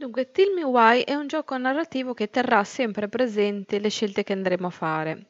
Dunque, Tell Me Why è un gioco narrativo che terrà sempre presente le scelte che andremo a fare.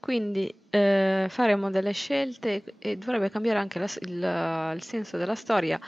Quindi eh, faremo delle scelte e dovrebbe cambiare anche la- il, il senso della storia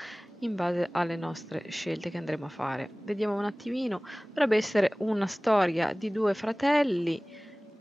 in base alle nostre scelte che andremo a fare. Vediamo un attimino. Dovrebbe essere una storia di due fratelli.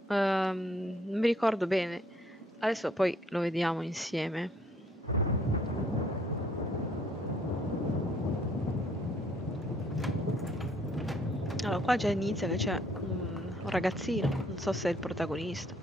ehm, non mi ricordo bene. Adesso poi lo vediamo insieme. Allora, qua già inizia che c'è un, ragazzino, non so se è il protagonista.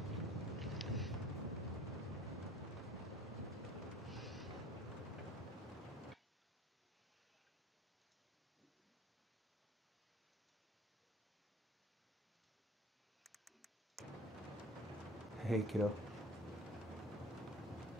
Hey, kiddo.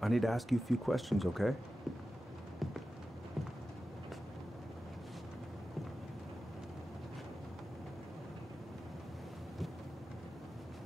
I need to ask you a few questions, okay?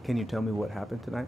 Can you tell me what happened tonight?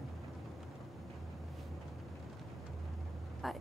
I.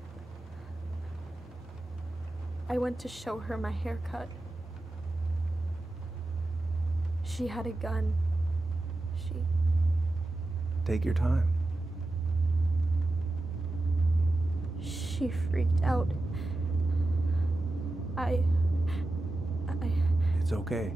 I went to show her my haircut. She had a gun. She. Take your time. She freaked out. I. I. It's okay.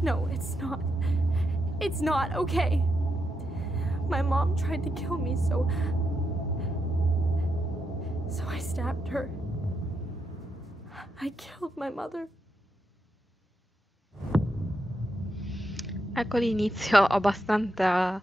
No, it's not. It's not okay. My mom tried to kill me, so. So I stabbed her. I killed my mother. Ecco l'inizio abbastanza...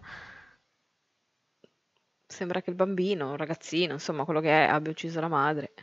Sembra che il bambino, il ragazzino, insomma quello che è, abbia ucciso la madre.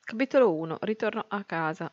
Capitolo 1. Ritorno a casa.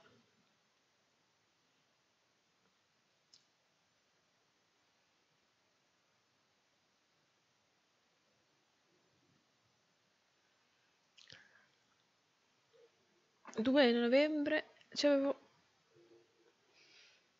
Due novembre, c'avevo...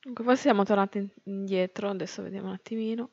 Comunque poi siamo tornati indietro, adesso vediamo un attimino.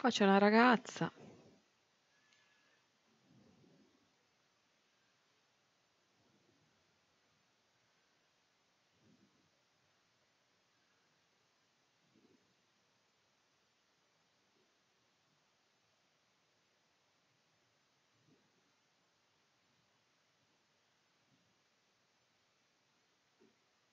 Qua c'è una ragazza.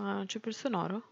Ma c'è più sonoro?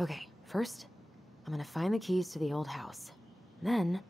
Okay, first, I'm gonna find the keys to the old house. Then,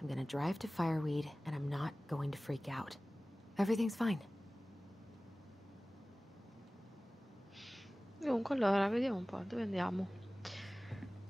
I'm gonna drive to Fireweed, and I'm not going to freak out. Everything's fine. Dunque, allora, vediamo un po' dove andiamo.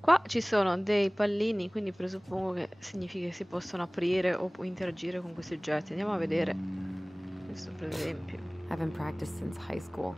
Qua ci sono dei pallini, quindi presuppongo che significa che si possono aprire o interagire con questi oggetti. Andiamo a vedere. Questo per esempio. I haven't practiced since high school.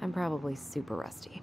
I'm probably super rusty.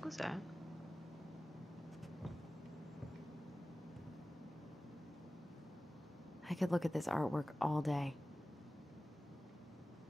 Cos'è? I could look at this artwork all day.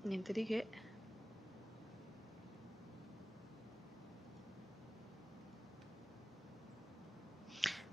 Niente di che.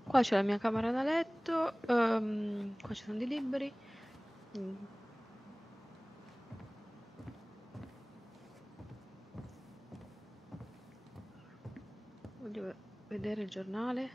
Qua c'è la mia camera da letto, ehm, qua ci sono dei libri. Voglio ve- vedere il giornale.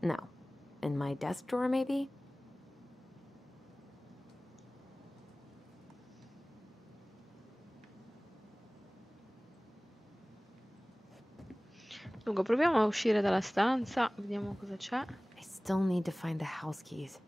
No. In my desk drawer, maybe? Dunque, proviamo a uscire dalla stanza, vediamo cosa c'è. I still need to find the house keys.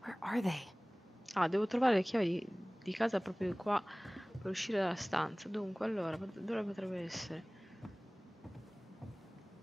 Where are they? Ah, devo trovare le chiavi di, di casa proprio qua per uscire dalla stanza. Dunque, allora, dove potrebbe essere?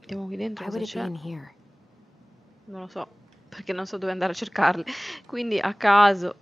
Vediamo qui dentro cosa c'è. Non lo so, perché non so dove andare a cercarle. Quindi a caso.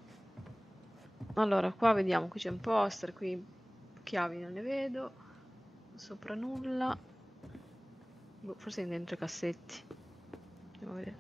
Allora, qua vediamo, qui c'è un poster, qui chiavi non ne vedo. Sopra nulla. Boh, forse è dentro i cassetti. Andiamo a vedere.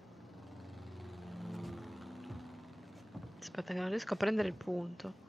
Aspetta che non riesco a prendere il punto.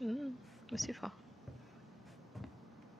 Mm, come si fa?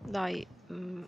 Dai, mm,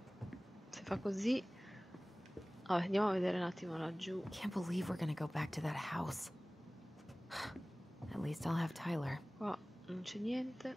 si fa così. Vabbè, andiamo a vedere un attimo laggiù. Can't believe we're gonna go back to that house. At least I'll have Tyler. Qua non c'è niente.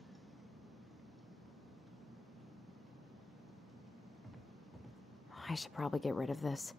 I should probably get rid of this.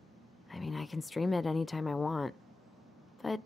I mean, I can stream it anytime I want. But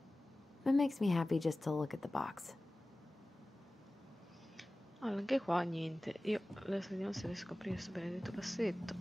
it makes me happy just to look at the box. Allora, anche qua niente. Io adesso vediamo se riesco a aprire questo benedetto cassetto.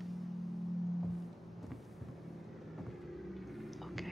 Ok.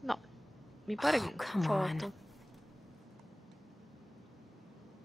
No, mi pare Oh, che foto.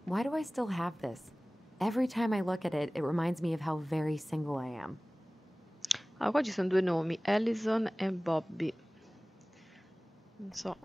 Why do I still have this? Every time I look at it, it reminds me of how very single I am. Ah, qua ci sono due nomi, Allison e Bobby. Non so.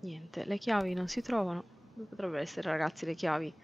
Niente, le chiavi non si trovano. Dove potrebbero essere, ragazzi, le chiavi?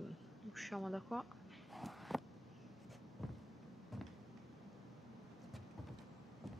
Mm, Usciamo da qua.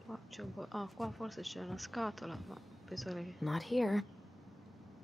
Qua c'è un po'... Ah, qua forse c'è una scatola, ma penso che... Not here.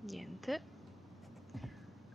Niente.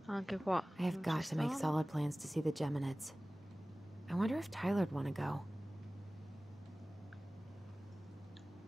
Anche qua I have got to make solid plans to see the Geminids. I wonder if Tyler'd want to go.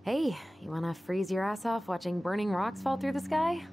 Hey, you want to freeze your ass off watching burning rocks fall through the sky?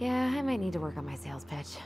Yeah, I might need to work on my sales pitch.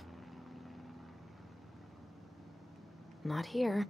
Not here.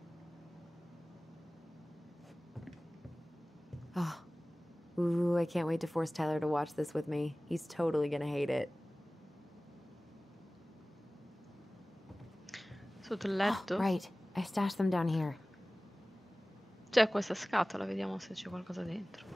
Oh. Ooh, I can't wait to force Tyler to watch this with me. He's totally gonna hate it. Sotto il Oh, right. I stashed them down here. C'è questa scatola, vediamo se c'è qualcosa dentro.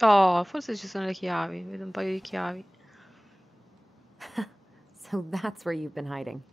Oh, forse ci sono le chiavi, vedo un paio di chiavi. So that's where you've been hiding.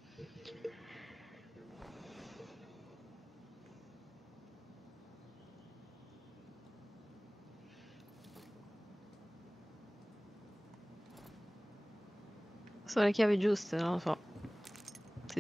Sono le chiavi giuste, non lo so.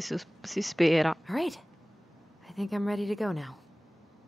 Si, si spera. All right. I think I'm ready to go now.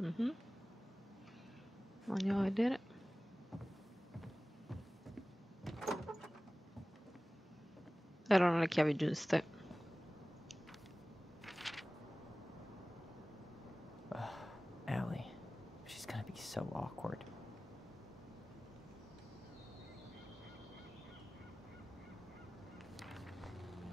Mhm. Andiamo a vedere. Erano le chiavi giuste.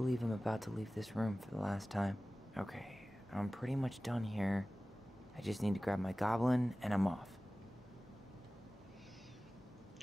Believe I'm about to leave this room for the last time. Okay, I'm pretty much done here. I just need to grab my goblin and I'm off.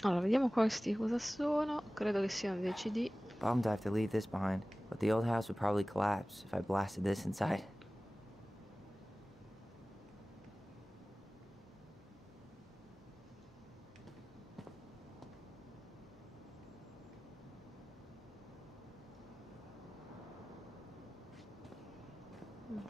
Allora, vediamo questi cosa sono. Credo che siano dei CD. Bummed I have to leave this behind, but the old house would probably collapse if I blasted this inside.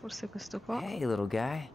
Forse questo qua. Hey little guy.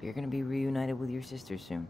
You're gonna be reunited with your sister soon.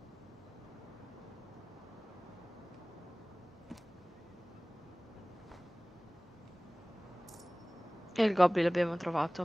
E il goblin l'abbiamo trovato.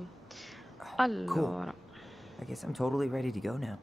Oh, allora. Cool. I guess I'm totally ready to go now.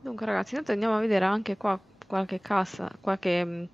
Dunque ragazzi, intanto andiamo a vedere anche qua qualche casa, qualche... Mm,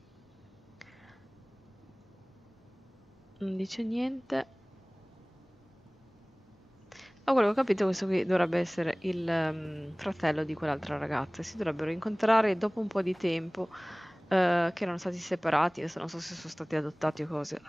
non dice niente. Da quello che ho capito questo qui dovrebbe essere il mm, fratello di quell'altra ragazza. Si dovrebbero incontrare dopo un po' di tempo eh, che erano stati separati, adesso non so se sono stati adottati o cose.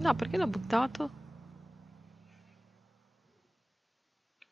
No, perché l'ho buttato?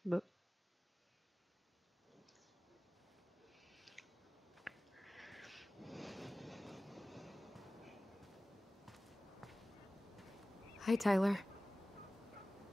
Boh. Hi, Tyler.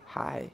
Hi.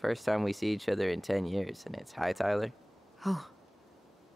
First time we see each other in 10 years, and it's hi, Tyler. Oh,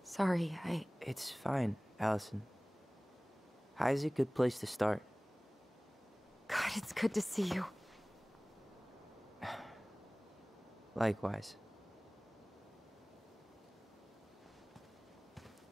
sorry, I. It's fine, Alyson. Hi's a good place to start. Good to see you. Likewise.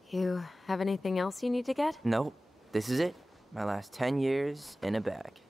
You have anything else you need to get? Nope, this is it. My last 10 years in a bag.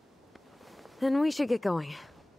Then we should get going.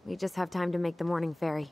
We just have time to make the morning ferry.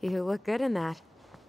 You look good in that.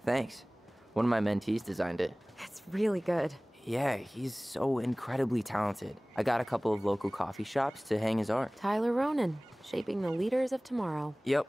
Thanks. One of my mentees designed it. It's really good. Yeah, he's so incredibly talented. I got a couple of local coffee shops to hang his art. Tyler Ronan, shaping the leaders of tomorrow. Yep,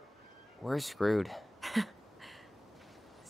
we're screwed.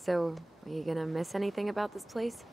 So, are you gonna miss anything about this place?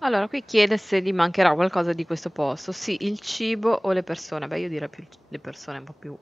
Allora, qui chiede se gli mancherà qualcosa di questo posto. Sì, il cibo o le persone. Beh, io direi più le persone, un po' più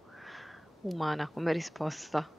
umana come risposta.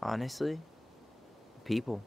Honestly, people.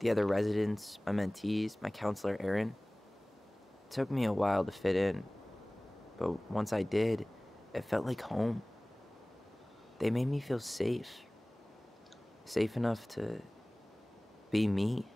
The other residents, my mentees, my counselor Aaron. It took me a while to fit in, but once I did, it felt like home. They made me feel safe. Safe enough to be me.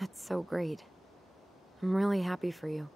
That's so great. I'm really happy for you.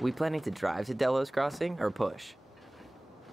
We planning to drive to Delos Crossing or push?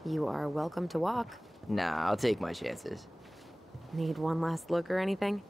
You are welcome to walk. Nah, I'll take my chances. Need one last look or anything?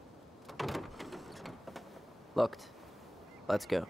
Looked. Let's go.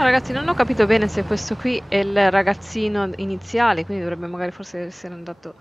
No, ragazzi, non ho capito bene se questo qui è il ragazzino iniziale, quindi dovrebbe magari forse essere andato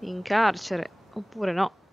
in carcere, oppure no.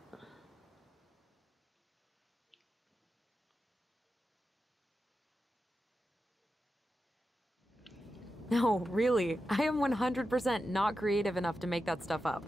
No, really. I am 100% not creative enough to make that stuff up.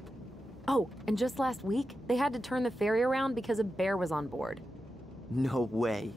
Oh, and just last week, they had to turn the ferry around because a bear was on board. No way.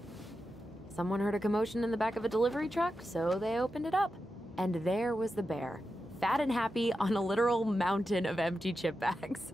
Someone heard a commotion in the back of a delivery truck, so they opened it up. And there was the bear, fat and happy on a literal mountain of empty chip bags.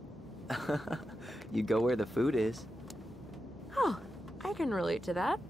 you go where the food is. Oh, I can relate to that.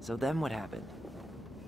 So then what happened?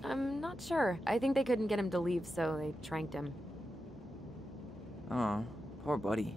I'm not sure. I think they couldn't get him to leave, so they tranked him. Oh, poor buddy.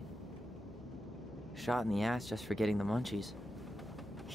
Shot in the ass just for getting the munchies.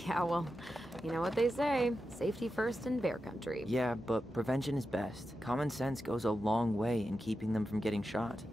Yeah, well, you know what they say safety first in bear country. Yeah, but prevention is best. Common sense goes a long way in keeping them from getting shot.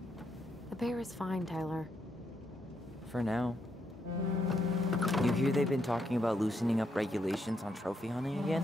The bear is fine, Tyler. For now. You hear they've been talking about loosening up regulations on trophy hunting again?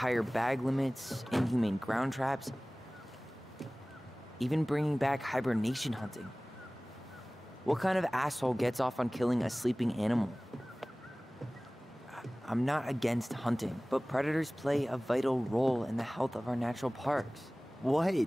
Higher bag limits, inhumane ground traps, even bringing back hibernation hunting. What kind of asshole gets off on killing a sleeping animal? I- I'm not against hunting, but predators play a vital role in the health of our natural parks. What?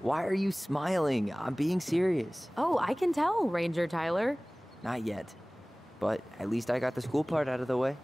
Why are you smiling? I'm being serious. Oh, I can tell, Ranger Tyler. Not yet. But at least I got the school part out of the way.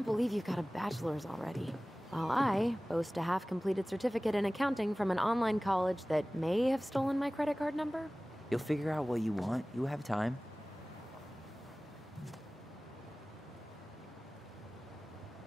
Can't believe you've got a bachelor's already. While I boast a half completed certificate in accounting from an online college that may have stolen my credit card number. You'll figure out what you want. You have time.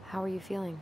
How are you feeling?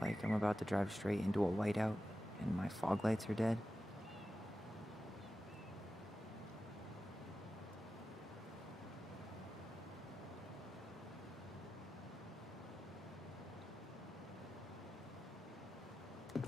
Like I'm about to drive straight into a whiteout and my fog lights are dead.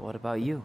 What about you?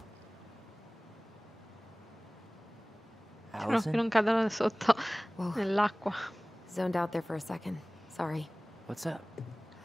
Spero che Alyson? non cadano sotto Whoa, nell'acqua. zoned out there for a second. Sorry. What's up?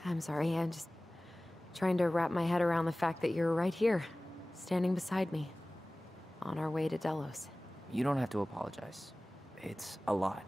I'm sorry. I'm just trying to wrap my head around the fact that you're right here, standing beside me, on our way to Delos. You don't have to apologize. It's a lot.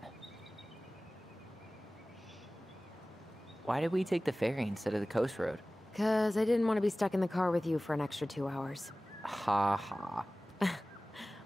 Why did we take the ferry instead of the coast road? Because I didn't want to be stuck in the car with you for an extra two hours. Ha ha.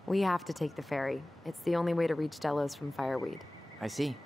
We have to take the ferry. It's the only way to reach Delos from Fireweed. I see.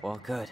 Well, good.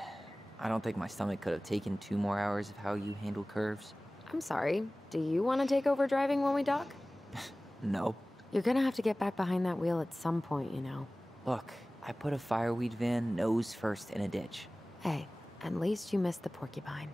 I don't think my stomach could have taken two more hours of how you handle curves. I'm sorry. Do you want to take over driving when we dock? No. You're gonna have to get back behind that wheel at some point, you know. Look, I put a fireweed van nose first in a ditch. Hey, at least you missed the porcupine.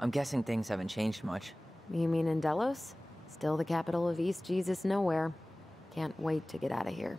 I'm guessing things haven't changed much. You mean in Delos? Still the capital of East Jesus Nowhere. Can't wait to get out of here.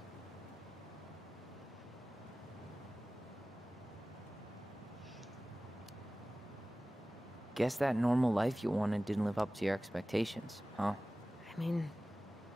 Guess that normal life you wanted didn't live up to your expectations, huh? I mean,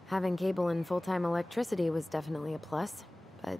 having cable and full time electricity was definitely a plus, but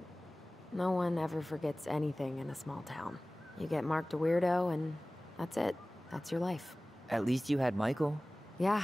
no one ever forgets anything in a small town. You get marked a weirdo, and that's it. That's your life. At least you had Michael. Yeah.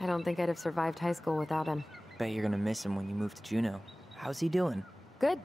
I don't think I'd have survived high school without him. Bet you're gonna miss him when you move to Juneau. How's he doing? Good.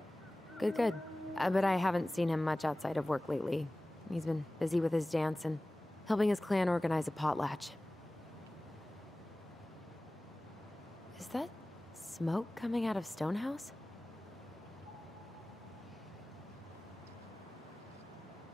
Good, good. Uh, but I haven't seen him much outside of work lately. He's been busy with his dance and helping his clan organize a potlatch. Is that smoke coming out of Stonehouse?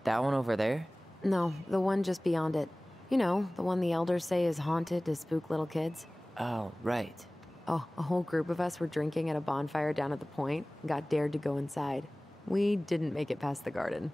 That one over there? No, the one just beyond it. You know, the one the elders say is haunted to spook little kids. Oh, right. Oh, a whole group of us were drinking at a bonfire down at the point and got dared to go inside. We didn't make it past the garden.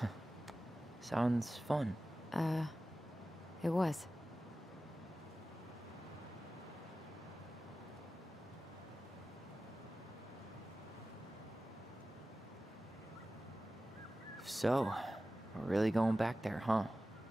Sounds fun. Uh, it was. So, we're really going back there, huh?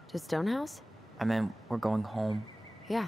To Stonehouse? I mean, we're going home. Yeah.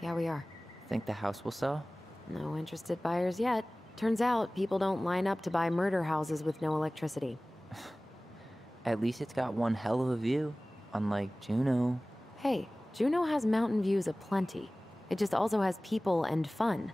Yeah, we are. Think the house will sell? No interested buyers yet. Turns out people don't line up to buy murder houses with no electricity. At least it's got one hell of a view, unlike Juneau. Hey, Juneau has mountain views aplenty. It just also has people and fun.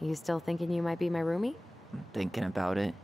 You still thinking you might be my roomie? I'm thinking about it.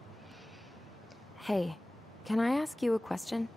Hey, can I ask you a question?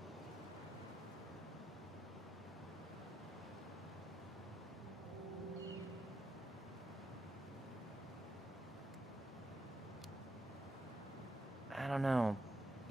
I don't know.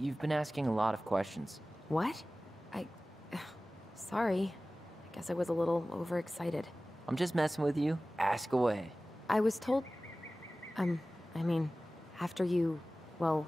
You've been asking a lot of questions. What? I. Sorry. I guess I was a little overexcited. I'm just messing with you. Ask away. I was told. Um, I mean, after you, well,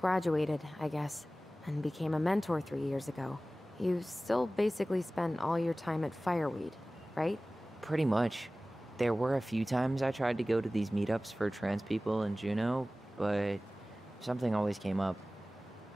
graduated, I guess, and became a mentor three years ago, you still basically spent all your time at Fireweed, right? Pretty much. There were a few times I tried to go to these meetups for trans people in Juneau, but something always came up.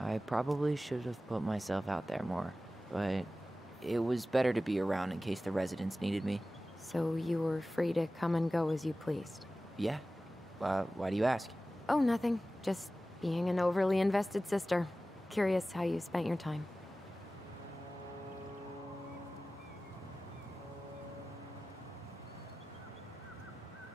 I probably should have put myself out there more, but it was better to be around in case the residents needed me. So you were free to come and go as you pleased. Yeah. Uh, why do you ask? Oh, nothing. Just being an overly invested sister. Curious how you spent your time.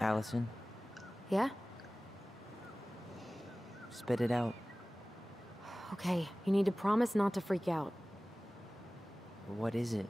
Alyson, Yeah? spit it out. Okay, you need to promise not to freak out. What is it?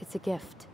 It's a gift.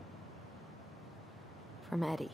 From Eddie.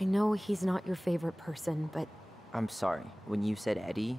I know he's not your favorite person, but I'm sorry. When you said Eddie,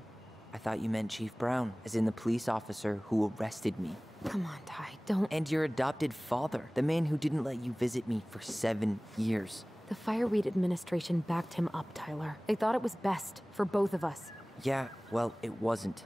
I thought you meant Chief Brown, as in the police officer who arrested me. come on, Ty, don't. And your adopted father, the man who didn't let you visit me for seven years. The Fireweed administration backed him up, Tyler. They thought it was best for both of us. Yeah, well, it wasn't.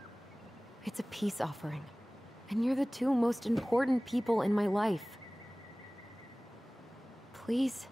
It's a peace offering. And you're the two most important people in my life. Please?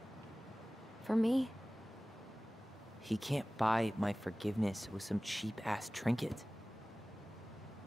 For me? He can't buy my forgiveness with some cheap ass trinket.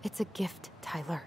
It's a gift, Tyler.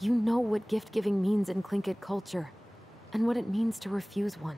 You know what gift giving means in Clinket culture, and what it means to refuse one.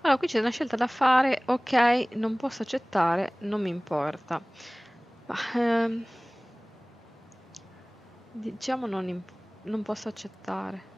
Allora, qui c'è una scelta da fare, ok, non posso accettare, non mi importa. Ma, ehm, diciamo non, non posso accettare.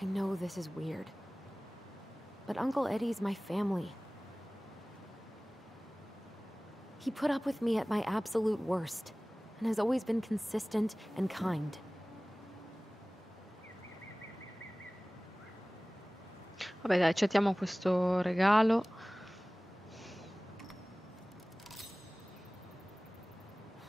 I know this is weird. But Uncle Eddie's my family. He put up with me at my absolute worst, and has always been consistent and kind. Vabbè, dai, accettiamo questo regalo.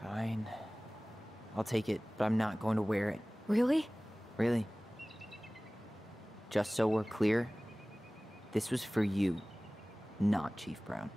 Fine. I'll take it, but I'm not going to wear it. Really? Really. Just so we're clear, this was for you, not Chief Brown.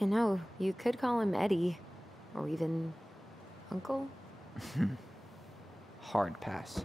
You know, you could call him Eddie, or even Uncle? Hard pass.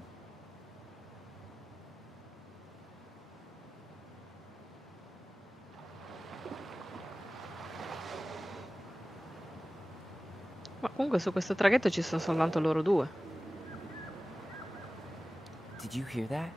Ma comunque su questo traghetto ci sono soltanto loro due. Did you hear that?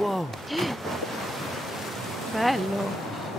Whoa! Bello!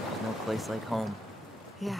There's no place like home. Yeah.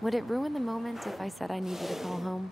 Would it ruin the moment if I said I needed to call home?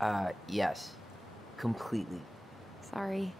Uh, yes. Completely. Sorry.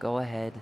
Go ahead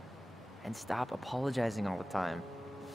and stop apologizing all the time.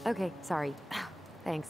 Okay, sorry. Thanks.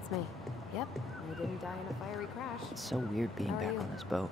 It's me. Yep, I didn't die in a fiery crash. It's so weird being How back on this boat.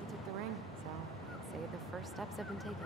He took the ring, so I'd say the first steps have been taken.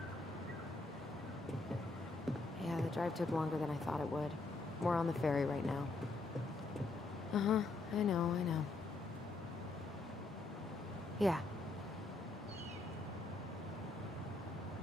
Yeah, the drive took longer than I thought it would. We're on the ferry right now. Uh-huh, I know, I know. Yeah.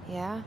Yeah?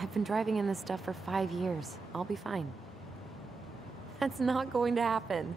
I've been driving in this stuff for five years. I'll be fine. That's not going to happen.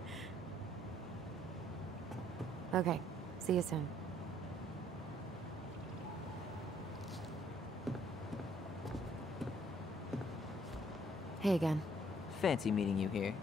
Okay, see you soon. Hey again. Fancy meeting you here.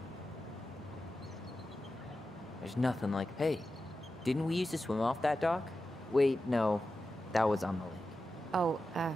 There's nothing like, hey, didn't we used to swim off that dock? Wait, no, that was on the lake. Oh, uh,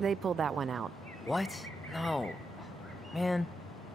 they pulled that one out. What? No. Man,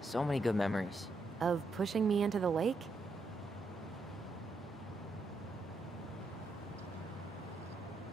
so many good memories. Of pushing me into the lake?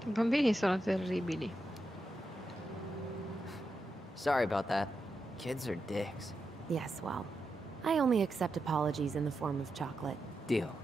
I bambini sono terribili. Sorry about that. Kids are dicks. Yes, well, I only accept apologies in the form of chocolate. Deal.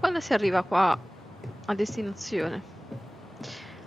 quando si arriva qua a destinazione?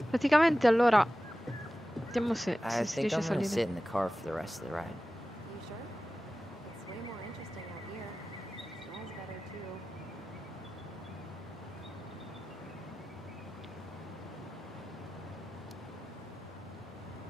Praticamente allora vediamo se, se si riesce a salire. sit in the car for the rest of the ride.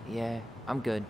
Yeah, I'm good.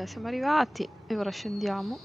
Ok, siamo arrivati e ora scendiamo.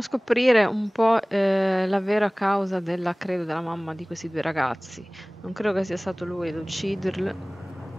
Dovremmo scoprire un po' eh, la vera causa della credo della mamma di questi due ragazzi. Non credo che sia stato lui ad ucciderl-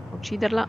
ucciderla.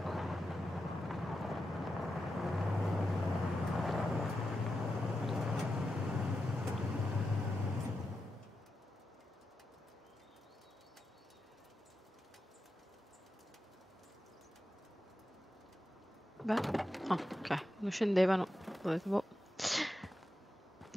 Beh, ah, ok, non scendevano. Ho detto, boh,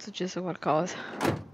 successo qualcosa.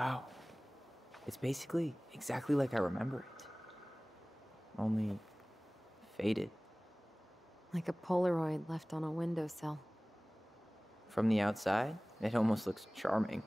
Wow. It's basically exactly like I remember it. Only faded. Like a Polaroid left on a windowsill. From the outside, it almost looks charming.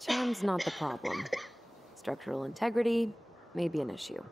Charm's not the problem. Structural integrity may be an issue.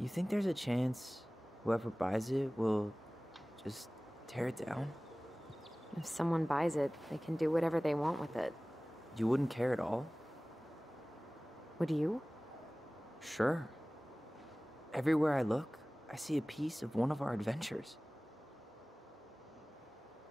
You think there's a chance whoever buys it will just tear it down? If someone buys it, they can do whatever they want with it. You wouldn't care at all? Would you? Sure. Everywhere I look, I see a piece of one of our adventures.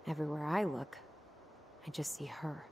Everywhere I look, I just see her.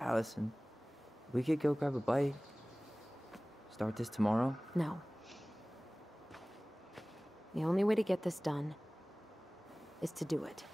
Alyson, we could go grab a bite. Start this tomorrow? No. The only way to get this done is to do it.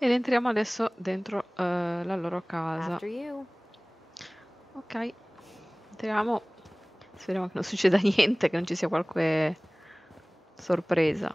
Ed entriamo adesso dentro eh, la loro casa. Ok, entriamo. Speriamo che non succeda niente, che non ci sia qualche sorpresa.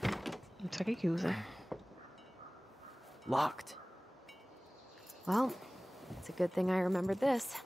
Mi sa che è chiusa. Locked. Well, it's a good thing I remembered this.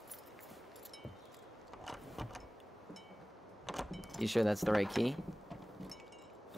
You sure that's the right key?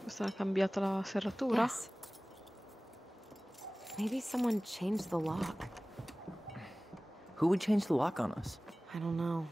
Questa ha cambiato la serratura? Yes. Maybe someone changed the lock. Who would change the lock on us? I don't know.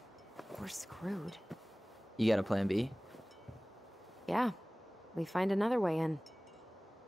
We're screwed. You got a plan B? Yeah, we find another way in.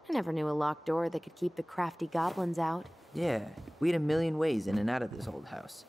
I never knew a locked door that could keep the crafty goblins out. Yeah, we had a million ways in and out of this old house.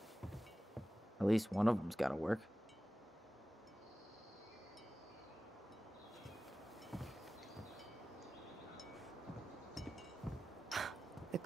At least one of them's gotta work.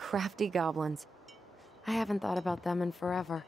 Crafty goblins. I haven't thought about them in forever.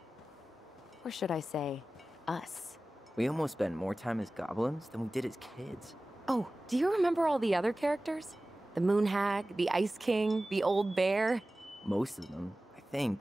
Or should I say, us. We almost spent more time as goblins than we did as kids. Oh, do you remember all the other characters? The Moon Hag, the Ice King, the Old Bear? Most of them, I think.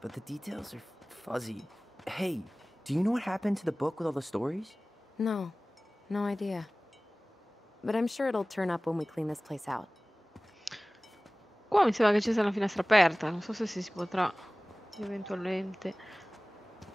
But the details are fuzzy. Hey, do you know what happened to the book with all the stories? No, no idea. But I'm sure it'll turn up when we clean this place out. Qua mi sembra che ci sia una finestra aperta, non so se si potrà eventualmente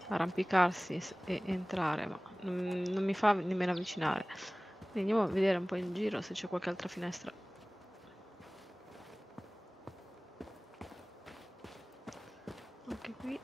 arrampicarsi e entrare, ma non, non mi fa nemmeno avvicinare. Quindi andiamo a vedere un po' in giro se c'è qualche altra finestra. Anche qui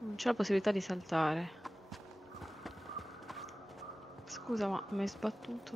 non c'è la possibilità di saltare. Scusa, ma mi hai sbattuto?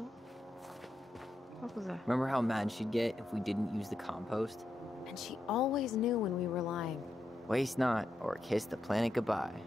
Ma cos'è? Remember how mad she'd get if we didn't use the compost? And she always knew when we were lying. Waste not, or kiss the planet goodbye.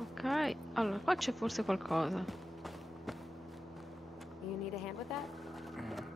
Ok, allora qua c'è forse qualcosa. You need a hand with that?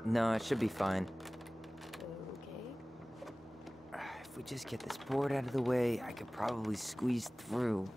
No, it should be fine. Okay. If we just get this board out of the way, I could probably squeeze through.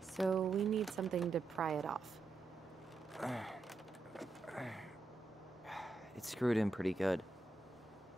So we need something to pry it off. It's screwed in pretty good.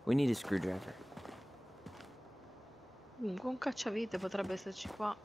We need a screwdriver. Comunque un cacciavite potrebbe esserci qua.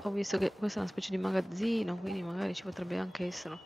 Ho visto che questa è una specie di magazzino, quindi magari ci potrebbe anche essere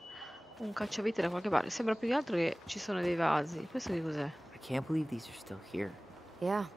un cacciavite da qualche parte. Sembra più che altro che ci sono dei vasi. Questo che cos'è? I can't believe these are still here. Yeah.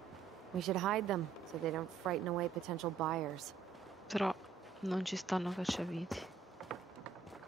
We should hide them so they don't frighten away potential buyers. Però non ci stanno cacciaviti.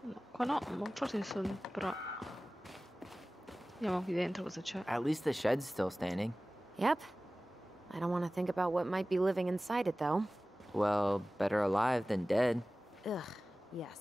No, qua no, forse sono però. Andiamo qui dentro cosa c'è. At least the shed's still standing. Yep. I don't want to think about what might be living inside it, though. Well, better alive than dead. Ugh, yes.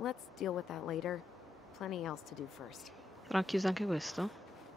Let's deal with that later. Plenty else to do first. Sarà chiuso anche questo?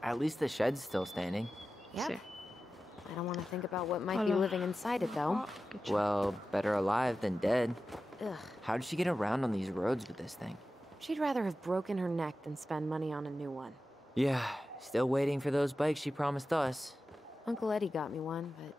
At least the shed's still standing. Yep. Sì. I don't want to think about what might be living inside it, though. qua che c'è? Well, better alive than dead. Ugh. How did she get around on these roads with this thing? She'd rather have broken her neck than spend money on a new one. Yeah, still waiting for those bikes she promised us. Uncle Eddie got me one, but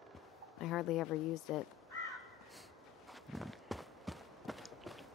I hardly ever used it.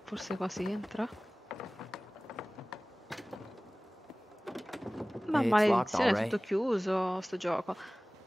Forse qua si entra? Ma maledizione, è tutto chiuso sto gioco.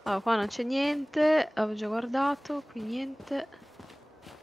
Allora, qua non c'è niente, avevo già guardato, qui niente.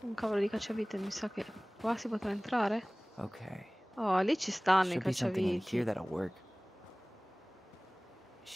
Un cavolo di cacciavite, mi sa che qua si potrà entrare? Okay. Oh, lì ci stanno i Should in cacciaviti.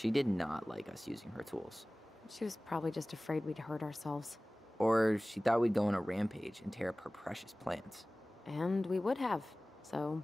Here that'll work. She did not like us using her tools. She was probably just afraid we'd hurt ourselves. Or she thought we'd go on a rampage and tear up her precious plants. And we would have, so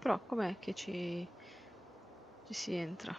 Però com'è che ci... ci si entra?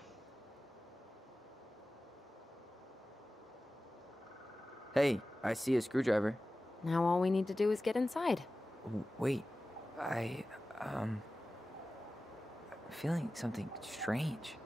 Hey, I see a screwdriver. now all we need to do is get inside. Wait, I, um, I'm feeling something strange.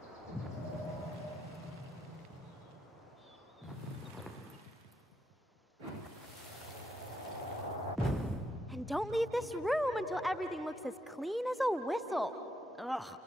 And don't leave this room until everything looks as clean as a whistle. Ugh.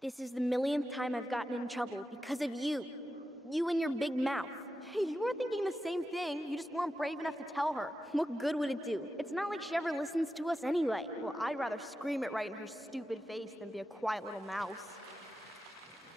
This is the millionth time I've gotten in trouble because of you. You and your big mouth. Hey, you were thinking the same thing, you just weren't brave enough to tell her. What good would it do? It's not like she ever listens to us anyway. Well, I'd rather scream it right in her stupid face than be a quiet little mouse.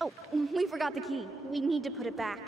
Oh, we forgot the key. We need to put it back.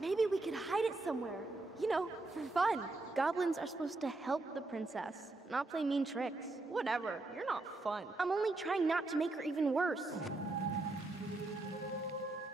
Maybe we could hide it somewhere. You know, for fun. Goblins are supposed to help the princess, not play mean tricks. Whatever, you're not fun. I'm only trying not to make her even worse.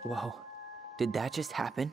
Whoa, did that just happen?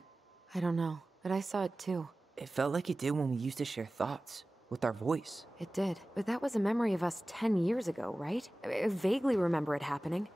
I don't know, but I saw it too. It felt like it did when we used to share thoughts with our voice. It did. But that was a memory of us 10 years ago, right? I I vaguely remember it happening.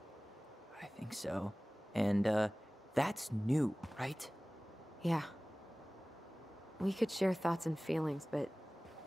I think so. And, uh, that's new, right? Yeah. We could share thoughts and feelings, but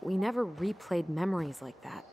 we never replayed memories like that.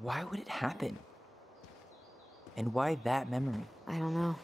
Why would it happen? And why that memory? I don't know.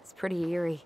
It's pretty eerie.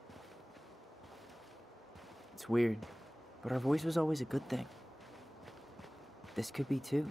It's weird, but our voice was always a good thing. This could be too.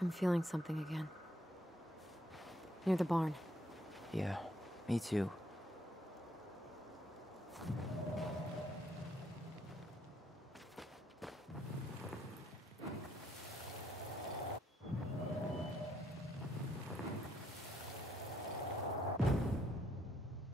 I'm feeling something again. Near the barn. Yeah, me too.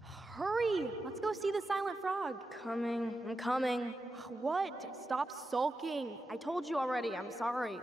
Hurry! Let's go see the silent frog. Coming, I'm coming. What? Stop sulking. I told you already, I'm sorry.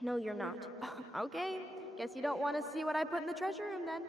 No, you're not. Okay, Guess you don't want to see what I put in the treasure room then.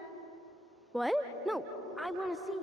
What? No, I want to see.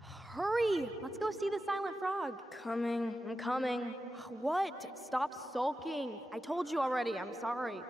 Hurry! Let's go see the silent frog. Coming, I'm coming. What? Stop sulking. I told you already, I'm sorry.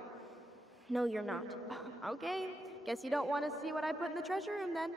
No, you're not. Okay, guess you don't want to see what I put in the treasure room then.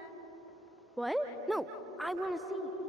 What? No, I want to see.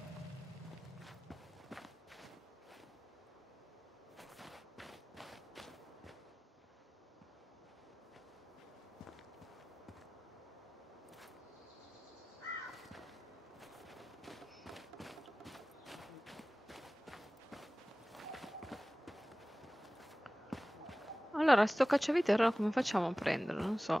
Allora, sto cacciavite ora come facciamo a prenderlo? Non so.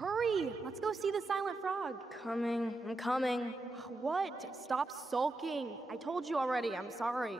Hurry! Let's go see the silent frog. Coming, I'm coming. What? Stop sulking. I told you already, I'm sorry.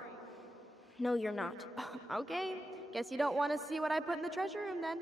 No, you're not. Okay, guess you don't want to see what I put in the treasure room then.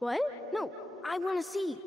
What? No, I want to see.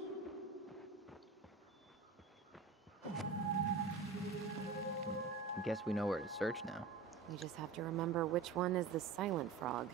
Guess we know where to search now. We just have to remember which one is the silent frog.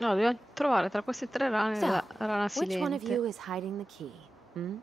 No, dobbiamo trovare tra queste tre rane So, la rana Which one of silente. you is hiding the key? Hmm?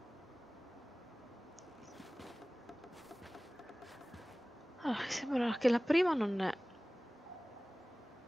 Allora, mi sembra che la prima non è...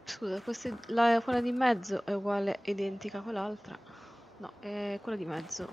Scusa, questi- la- quella di mezzo è uguale, identica a quell'altra. No, è quella di mezzo.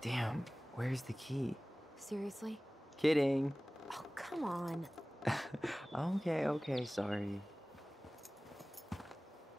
Damn, where's the key? Seriously? Kidding. Oh, come on. okay, okay, sorry.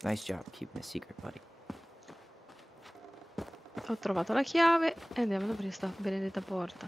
Nice job keeping a secret, buddy. Ho trovato la chiave e andiamo ad aprire sta benedetta porta.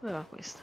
Dove va questa?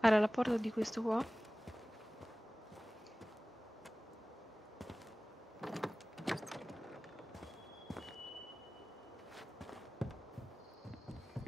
Era la porta di questo qua?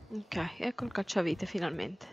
Ok, ecco il cacciavite finalmente.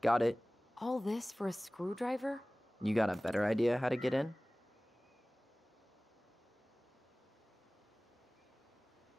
Got it. All this for a screwdriver? You got a better idea how to get in?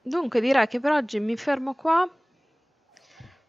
Dunque direi che per oggi mi fermo qua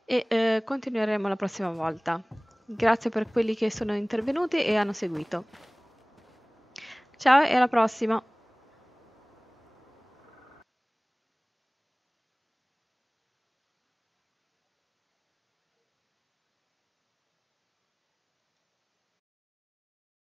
e eh, continueremo la prossima volta. Grazie per quelli che sono intervenuti e hanno seguito. Ciao e alla prossima!